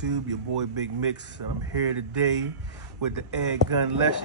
YouTube? Your boy Big Mixx, and I'm here today with the Air Gun Leshy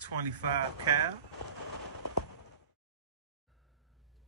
25 cal.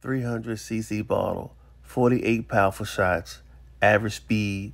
300cc bottle, 48 powerful shots, average speed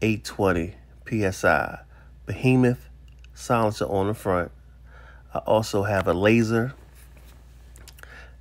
820 psi, behemoth silencer on the front. I also have a laser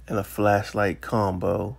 and a flashlight combo.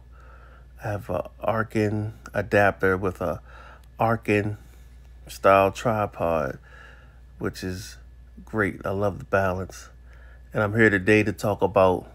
I have a Arken adapter with a Arken style tripod, which is great. I love the balance. And I'm here today to talk about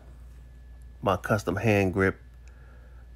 my custom hand grip.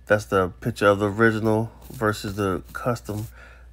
That's the picture of the original versus the custom.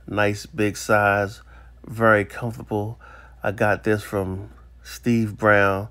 Nice big size, very comfortable. I got this from Steve Brown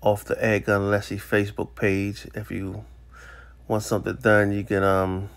off the Air Gun Leshy Facebook page. If you want something done, you can um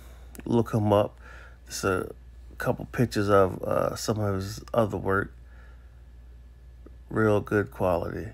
look him up. It's a couple pictures of uh, some of his other work. Real good quality.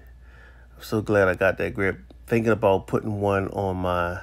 I'm so glad I got that grip. Thinking about putting one on my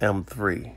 M3.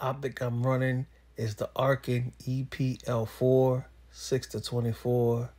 Optic I'm running is the Arken EPL4 6 to 24.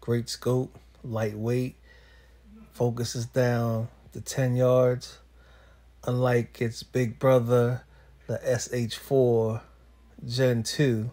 Great scope, lightweight, focuses down to 10 yards. Unlike its big brother, the SH4 Gen 2,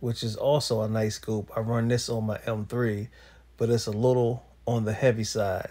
which is also a nice scope. I run this on my M3, but it's a little on the heavy side.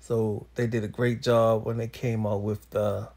So they did a great job when they came out with the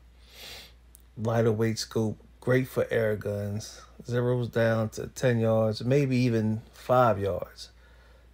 lighter weight scope. Great for air guns. Zeros down to 10 yards, maybe even 5 yards.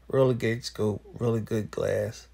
Really good scope, really good glass.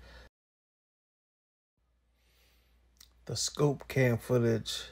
The scope cam footage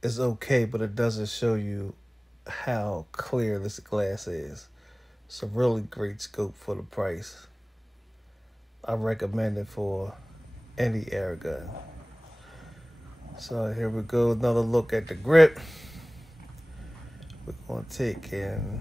is okay, but it doesn't show you how clear this glass is. It's a really great scope for the price. I recommend it for any air gun. So here we go, another look at the grip. We're gonna take and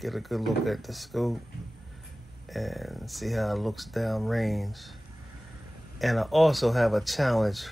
get a good look at the scope and see how it looks down range. And I also have a challenge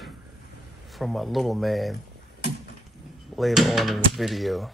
from my little man later on in the video.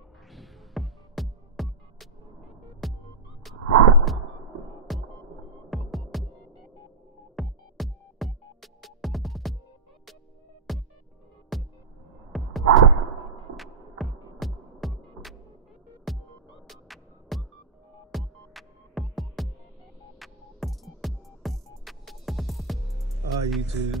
YouTube,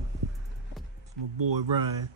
my boy Brian.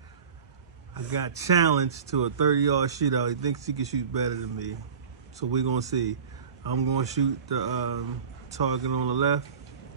I got challenged to a 30 yard shootout. He thinks he can shoot better than me. So we're gonna see. I'm gonna shoot the um, target on the left,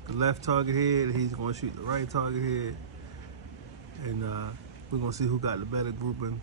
the left target head, he's gonna shoot the right target head. And uh, we're gonna see who got the better grouping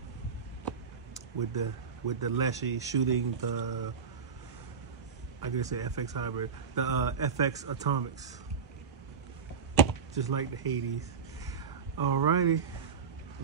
with the with the Leshy shooting the I guess say FX hybrid, the uh, FX Atomics just like the Hades. Alrighty,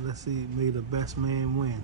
let's see, may the best man win.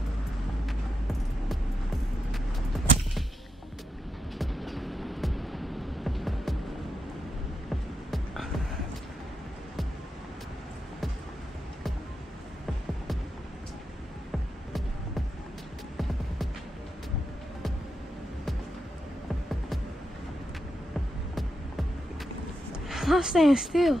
Stop staying still.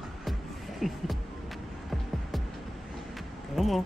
Come on.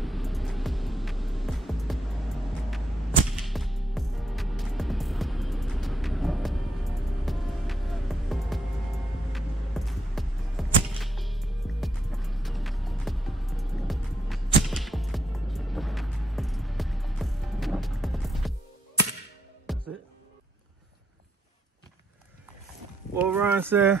What Ron said,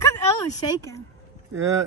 Cause I was shaking. yeah,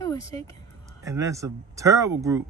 It was shaking. and that's a terrible group.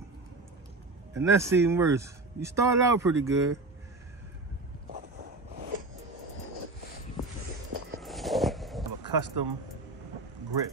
And that's even worse. You started out pretty good. A custom grip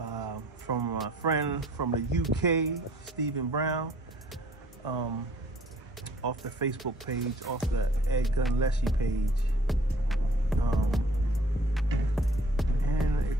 uh, from a friend from the UK, Steven Brown, um, off the Facebook page, off the Edgun Leshy page, um,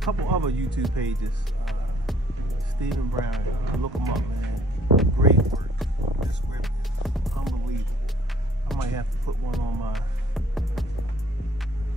couple other YouTube pages. Uh, Steven Brown, uh, look him up, man. Great work. This grip is unbelievable. I might have to put one on my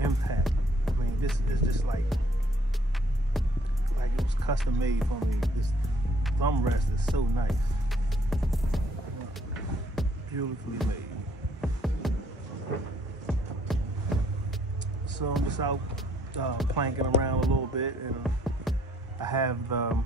impact. I mean, this is just like like it was custom made for me. This thumb rest is so nice. Beautifully made. So I'm just out uh, planking around a little bit, and I have the um,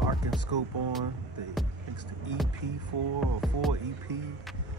Arken scope on. The it's the EP4 or 4 EP.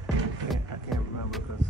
I can't, I can't remember because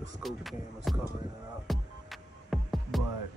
the scope cam is covering it up. But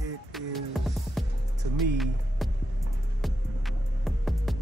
it is, to me,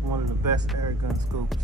one of the best air gun scopes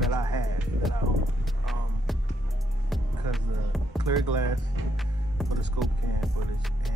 that I have, that I own. Um, because the clear glass scope footage it's.